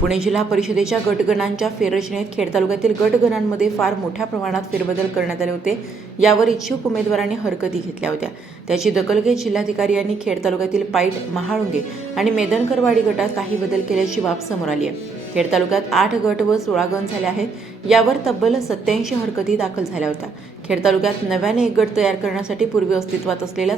पुणे जिल्हा परिषदेच्या गटगणांच्या फेररचनेत खेड तालुक्यातील गटगणांमध्ये फार मोठ्या प्रमाणात फेरबदल करण्यात आले होते. यावर इच्छुक उमेदवारांनी हरकती घेतल्या होत्या. त्याची दखल घेत जिल्हाधिकारी यांनी खेड तालुक्यातील पाईट महाळुंगे आणि मेदनकरवाडी गटात काही बदल केल्याची बाब समोर आली आहे. खेड तालुक्यात आठ गट व सोळा गण झाले आहेत. यावर तब्बल सत्याऐंशी हरकती दाखल झाल्या होत्या. खेड तालुक्यात नव्याने एक गट तयार करण्यासाठी पूर्वी अस्तित्वात असलेल्या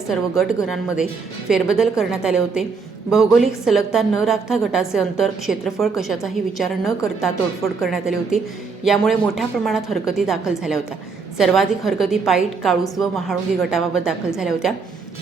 सर्व गट गणांमध्ये फेरबदल करण्यात आले होते. भौगोलिक सलगता न राखता गटाचे अंतर क्षेत्रफळ कशाचाही विचार न करता तोडफोड करण्यात आली होती. यामुळे मोठ्या प्रमाणात हरकती दाखल झाल्या होत्या. सर्वाधिक हरकती पाईट काळूस व महाळुंगी गटाबाबत दाखल झाल्या होत्या.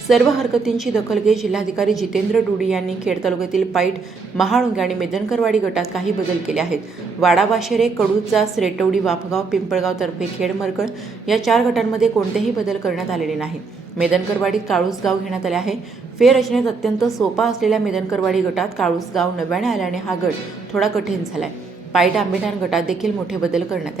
सर्व हरकतींची दखल घेत जिल्हाधिकारी जितेंद्र डुडी यांनी खेड तालुक्यातील पाईट महाळुंगे आणि मेदनकरवाडी गटात काही बदल केले आहेत. वाडा वाशेरे कडूचा रेटवडी वाफगाव पिंपळगाव तर्फे खेडमरकळ या चार गटांमध्ये कोणतेही बदल करण्यात आलेले नाहीत. मेदनकरवाडीत काळूसगाव घेण्यात आले आहे. फेररचनेत अत्यंत सोपा असलेल्या मेदनकरवाडी गटात काळूसगाव नव्याने आल्याने हा गट थोडा कठीण झालाय. पायट आंबेठाण गटात देखील मोठे बदल करण्यात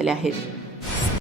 आले आहेत.